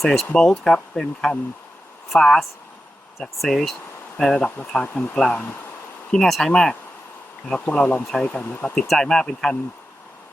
Sage Bolt ครับ เป็นคัน Fast จาก Sage ในระดับราคากลางๆ ที่น่าใช้มากนะครับพวกเราลองใช้กันแล้วก็ติดใจมากเป็นคัน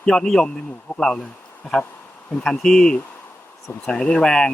ยอดนิยมในหมู่พวกเราเลยนะครับ เป็นคันที่ส่งสายได้แรง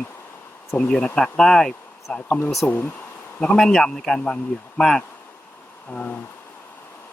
ส่งเหยื่อหนักๆได้สายความเร็วสูง แล้วก็แม่นยำในการวางเหยื่อมาก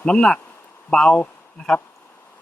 น้ำหนักเบานะครับ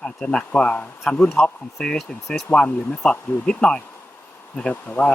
อาจจะหนักกว่าคันรุ่นท็อปของ Sage อย่าง Sage 1หรือ Method อยู่นิดหน่อยนะครับ แต่ว่า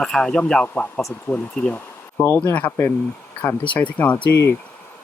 ราคาย่อมยาวกว่าพอสมควรเลยทีเดียว Bolt เนี่ยนะครับเป็นคันที่ใช้เทคโนโลยี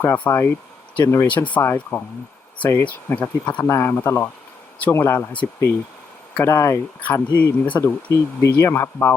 Graphite Generation 5ของ Sage นะครับที่พัฒนามาตลอดช่วงเวลาหลายสิบปี ก็ได้คันที่มีวัสดุที่ดีเยี่ยมครับเบา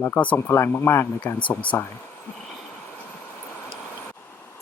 แล้วก็ทรงพลังมาก ๆ ในการส่งสาย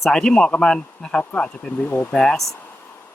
สายที่เหมาะกับมันนะครับก็อาจจะเป็น Rio Bass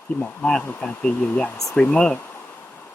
ที่เหมาะมากในการตีเหยื่อใหญ่ Streamer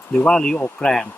หรือว่า Rio Grand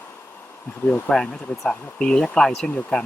นะครับ Rio Grand ก็จะเป็นสายตีระยะไกลเช่นเดียวกัน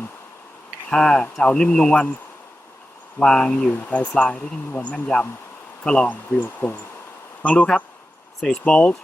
ถ้าจะเอานิ่มนวลวางเหยื่อไดฟลายได้นิ่มนวลแม่นยำก็ลอง Rio Go ลองดูครับ Sage Bolt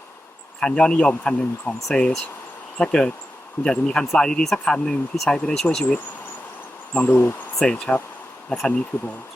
คันยอดนิยมคันหนึ่งของ Sage ถ้าเกิดคุณอยากจะมีคันฟลายดีๆสักคันหนึ่งที่ใช้ไปได้ช่วยชีวิต ลองดู Sage ครับ และคันนี้คือ Bolt